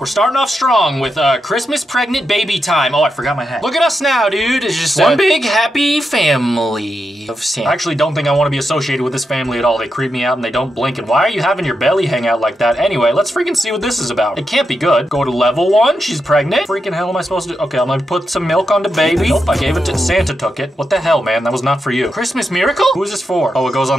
We're starting off strong with uh, Christmas pregnant baby time. Oh, I forgot my hat. Look at us now, dude. It's just one big happy family of Santa. I actually don't think I want to be associated with this family at all. They creep me out and they don't blink. And why are you having your belly hang out like that? Anyway, let's freaking see what this is about. It can't be good. Go to level one. She's pregnant. Freaking hell am I supposed to? Okay, I'm gonna put some milk on the baby. Nope, I gave it to Santa took it. What the hell, man? That was not for you. Christmas miracle? Who is this for? Oh, it goes on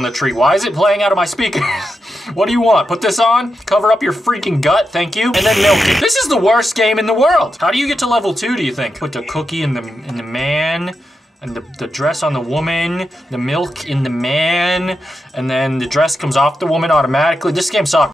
the tree. Why is it playing out of my speaker? what do you want? Put this on? Cover up your freaking gut, thank you. And then milk it. This is the worst game in the world. How do you get to level two, do you think? Put the cookie in the in the man, and the, the dress on the woman, the milk in the man, and then the dress comes off the woman automatically. This game sucks.